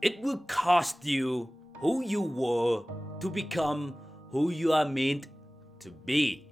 It will cost you who you were to become who you are meant to be.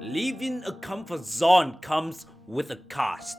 Leaving a comfort zone comes with a cost.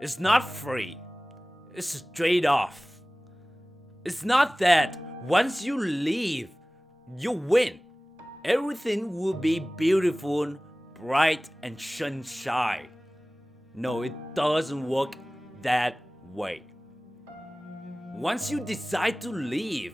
It's not free, it's a trade off. It's not that once you leave, you win. Everything will be beautiful, bright, and sunshine. No, it doesn't work that way. Once you decide to leave,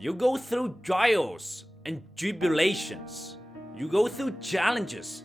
you go through trials and tribulations. You go through challenges.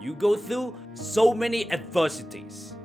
You go through so many adversities.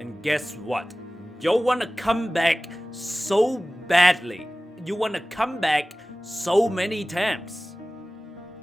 And guess what? You wanna come back so badly. You wanna come back so many times.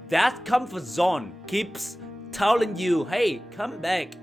That comfort zone keeps telling you, hey, come back.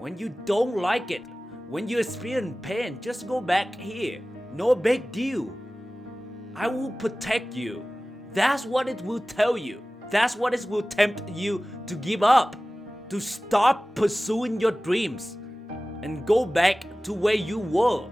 When you don't like it, when you experience pain, just go back here. No big deal. I will protect you. That's what it will tell you. That's what it will tempt you to give up, to stop pursuing your dreams, and go back to where you were.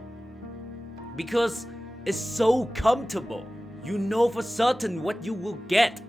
Because it's so comfortable. You know for certain what you will get.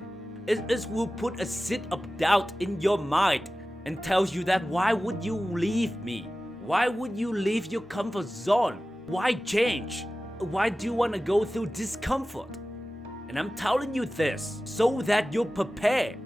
It, it will put a seed of doubt in your mind and tells you that why would you leave me? Why would you leave your comfort zone? Why change? Why do you want to go through discomfort? And I'm telling you this so that you're prepared.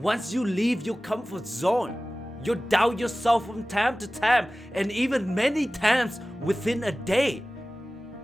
Once you leave your comfort zone, you doubt yourself from time to time and even many times within a day.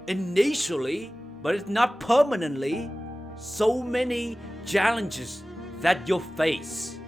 Initially, but it's not permanently, so many challenges that you face.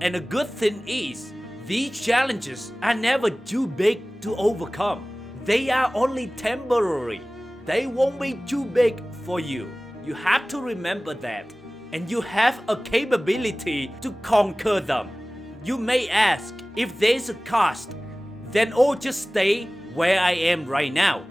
And the good thing is, these challenges are never too big to overcome. They are only temporary. They won't be too big for you. You have to remember that. And you have a capability to conquer them. You may ask if there's a cost, then oh, just stay where I am right now.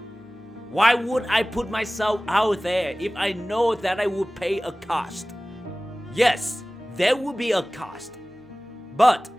Why would I put myself out there if I know that I would pay a cost? Yes, there will be a cost. But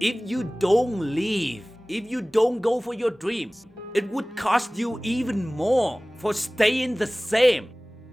if you don't leave, if you don't go for your dreams, it would cost you even more for staying the same.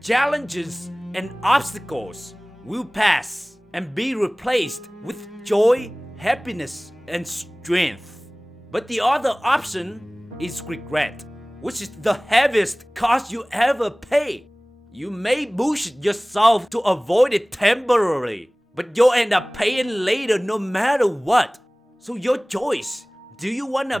Challenges and obstacles will pass and be replaced with joy, happiness, and strength. But the other option is regret, which is the heaviest cost you ever pay. You may bullshit yourself to avoid it temporarily, but you'll end up paying later no matter what. So your choice. Do you want to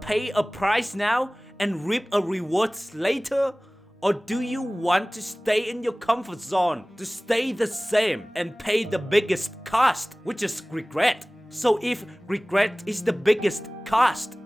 pay a price now and reap a reward later? Or do you want to stay in your comfort zone, to stay the same and pay the biggest cost, which is regret? So if regret is the biggest cost,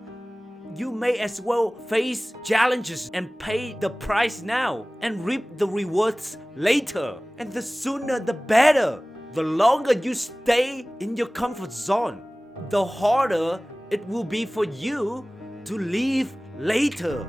you may as well face challenges and pay the price now and reap the rewards later. And the sooner the better. The longer you stay in your comfort zone, the harder it will be for you to leave later.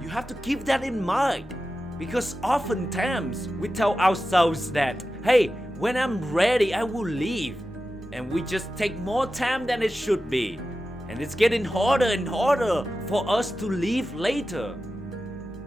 You have to keep that in mind because oftentimes we tell ourselves that, hey, when I'm ready, I will leave. And we just take more time than it should be. And it's getting harder and harder for us to leave later.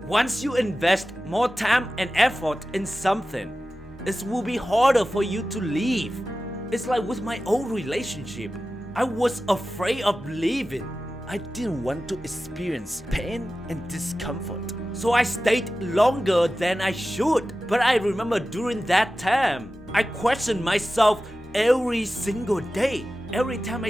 Once you invest more time and effort in something, it will be harder for you to leave. It's like with my old relationship. I was afraid of leaving. I didn't want to experience pain and discomfort. So I stayed longer than I should. But I remember during that time, I questioned myself every single day. Every time I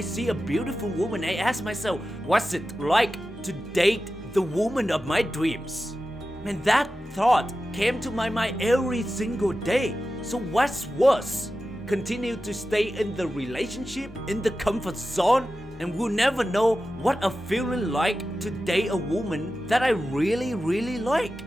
see a beautiful woman, I ask myself, what's it like to date the woman of my dreams? And that thought came to my mind every single day. So what's worse? Continue to stay in the relationship, in the comfort zone, and we'll never know what a feeling like to date a woman that I really, really like.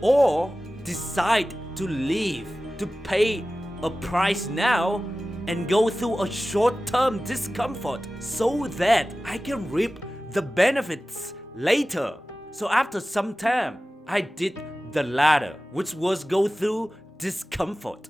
Or decide to leave, to pay a price now and go through a short term discomfort so that I can reap the benefits later. So after some time, I did the latter, which was go through discomfort.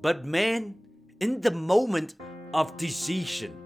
But man, in the moment of decision,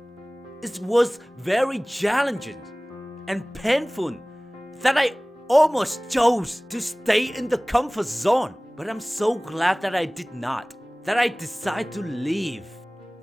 it was very challenging and painful that I almost chose to stay in the comfort zone, but I'm so glad that I did not. That I decided to leave.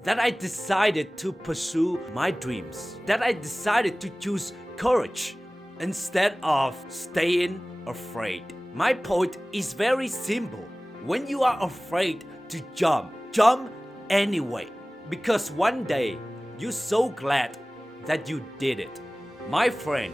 That I decided to pursue my dreams. That I decided to choose courage instead of staying afraid. My point is very simple. When you are afraid to jump, jump anyway. Because one day you're so glad that you did it. My friend,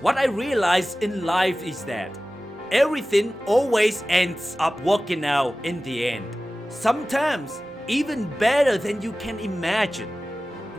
what I realized in life is that everything always ends up working out in the end. Sometimes even better than you can imagine.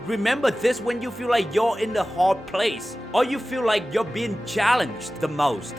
Remember this when you feel like you're in the hard place or you feel like you're being challenged the most.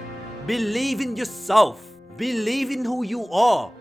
Believe in yourself. Believe in who you are.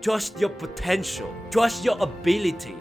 Trust your potential. Trust your ability.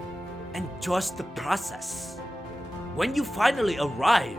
And trust the process. When you finally arrive,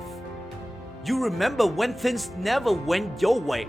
you remember when things never went your way.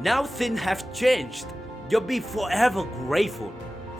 Now things have changed. You'll be forever grateful.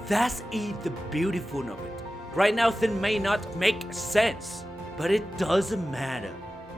That's it, the beautiful of it. Right now things may not make sense, but it doesn't matter.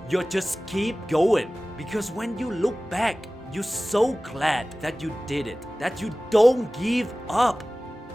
You just keep going because when you look back, you're so glad that you did it, that you don't give up.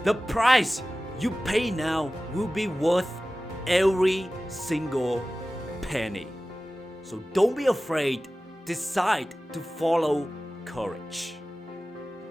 The price you pay now will be worth every single penny. So don't be afraid, decide to follow courage.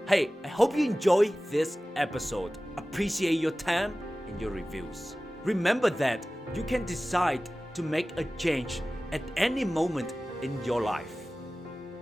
Hey, I hope you enjoy this episode. Appreciate your time and your reviews. Remember that you can decide to make a change at any moment in your life.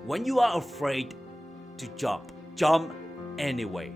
When you are afraid to jump, jump anyway.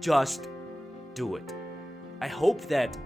Just do it. I hope that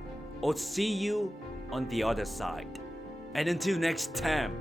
I'll see you on the other side. And until next time,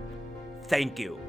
thank you.